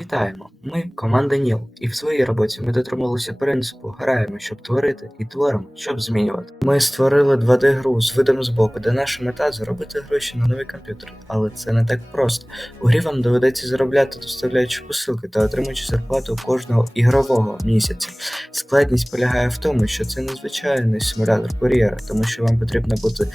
Вітаємо! Ми команда НІЛ, і в своїй роботі ми дотрималися принципу граємо, щоб творити, і творимо, щоб змінювати. Ми створили 2D-гру з видом збоку, де наша мета заробити гроші на новий комп'ютер. Але це не так просто. У грі вам доведеться заробляти, доставляючи посилки та отримуючи зарплату кожного ігрового місяця. Складність полягає в тому, що це незвичайний симулятор кур'єра, тому що вам потрібно буде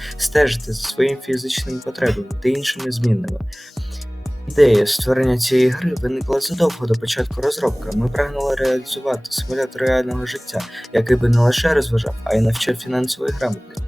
стежити за своїми фізичними потребами та іншими змінними. Ідея створення цієї гри виникла задовго до початку розробки. Ми прагнули реалізувати симулятор реального життя, який би не лише розважав, а й навчав фінансової грамотності.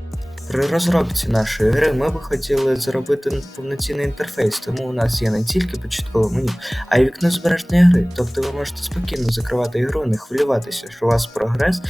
При розробці нашої гри ми би хотіли зробити повноцінний інтерфейс, тому у нас є не тільки початкове меню, а й вікно збереження гри. Тобто ви можете спокійно закривати ігру, не хвилюватися, що у вас прогрес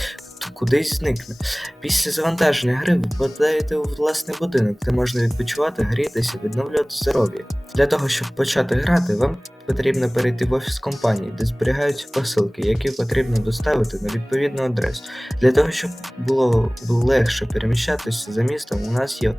кудись зникне. Після завантаження гри ви попадаєте у власний будинок, де можна відпочивати, грітися, відновлювати здоров'я. Для того, щоб почати грати, вам потрібно перейти в офіс компанії, де зберігаються посилки, які потрібно доставити на відповідну адресу. Для того, щоб було легше переміщатися за містом, у нас є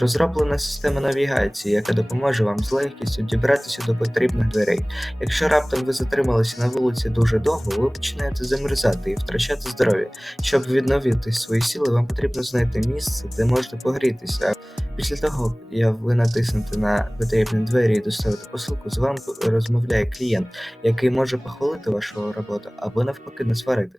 розроблена система навігації, яка допоможе вам з легкістю дібратися до потрібних дверей. Якщо раптом ви затрималися на вулиці дуже довго, ви починаєте замерзати і втрачати здоров'я. Щоб відновити свої сили, вам потрібно знайти місце, де можна погрітися. Після того, як ви натиснете на потрібні двері і доставите посилку, з вами розмовляє клієнт, який може похвалити вашу роботу або навпаки не сварити.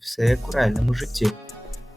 Все як у реальному житті.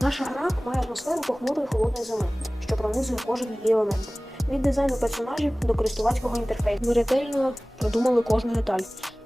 Наша гра має атмосферу похмурої холодної зими, що пронизує кожен її елемент. Від дизайну персонажів до користувацького інтерфейсу. Ми ретельно продумали кожну деталь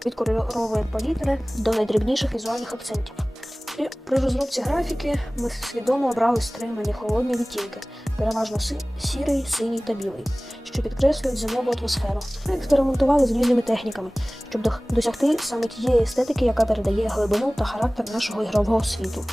від кольорової палітри до найдрібніших візуальних акцентів. При, розробці графіки ми свідомо обрали стримані холодні відтінки, переважно си- сірий, синій та білий, що підкреслюють зимову атмосферу. Ми експериментували з різними техніками, щоб досягти саме тієї естетики, яка передає глибину та характер нашого ігрового світу.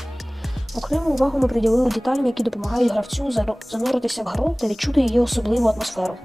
Окрему увагу ми приділили деталям, які допомагають гравцю зануритися в гру та відчути її особливу атмосферу.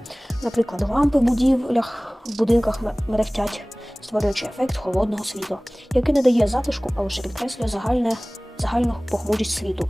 Наприклад, лампи в будівлях, в будинках ме- мерехтять, створюючи ефект холодного світла, який не дає затишку, а лише підкреслює загальне, загальну похмурість світу.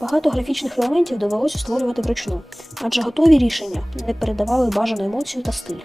Багато графічних елементів довелося створювати вручну, адже готові рішення не передавали бажану емоцію та стиль.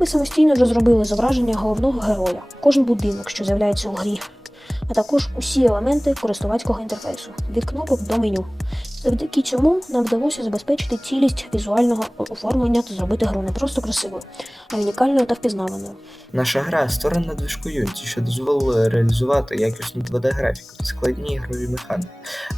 Ми самостійно розробили зображення головного героя, кожен будинок, що з'являється у грі, а також усі елементи користувацького інтерфейсу від кнопок до меню. Завдяки цьому нам вдалося забезпечити цілість візуального оформлення та зробити гру не просто красивою, а унікальною та впізнаваною. Наша гра створена движкою Unity, що дозволило реалізувати якісну 2D-графіку та складні ігрові механіки.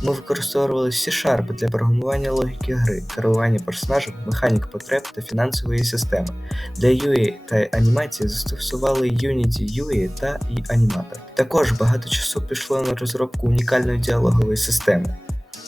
Ми використовували C-Sharp для програмування логіки гри, керування персонажем, механік потреб та фінансової системи. Для UI та анімації застосували Unity UI та і Animator. Також багато часу пішло на розробку унікальної діалогової системи.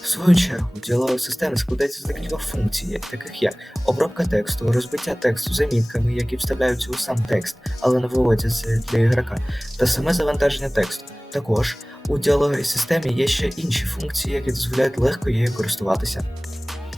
В свою чергу, діалогова системи складається з декількох функцій, таких як обробка тексту, розбиття тексту замітками, які вставляються у сам текст, але не виводяться для ігрока, та саме завантаження тексту. Також у діалоговій системі є ще інші функції, які дозволяють легко її користуватися.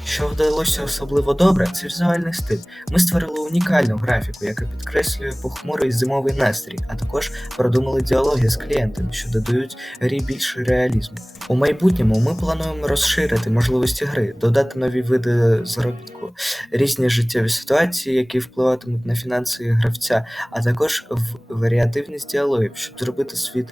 Що вдалося особливо добре, це візуальний стиль. Ми створили унікальну графіку, яка підкреслює похмурий зимовий настрій, а також продумали діалоги з клієнтами, що додають грі більше реалізму. У майбутньому ми плануємо розширити можливості гри, додати нові види заробітку, різні життєві ситуації, які впливатимуть на фінанси гравця, а також в варіативність діалогів, щоб зробити світ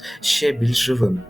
ще більш живим.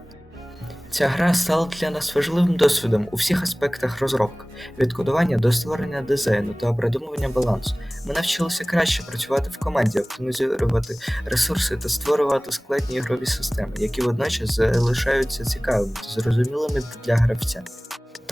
Ця гра стала для нас важливим досвідом у всіх аспектах розробки, від кодування до створення дизайну та обрадумування балансу. Ми навчилися краще працювати в команді, оптимізувати ресурси та створювати складні ігрові системи, які водночас залишаються цікавими та зрозумілими для гравця.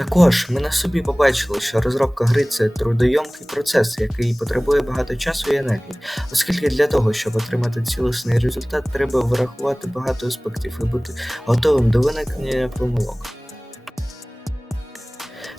Також ми на собі побачили, що розробка гри це трудойомкий процес, який потребує багато часу і енергії, оскільки для того, щоб отримати цілісний результат, треба врахувати багато аспектів і бути готовим до виникнення помилок.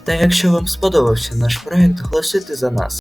Та якщо вам сподобався наш проект, голосуйте за нас.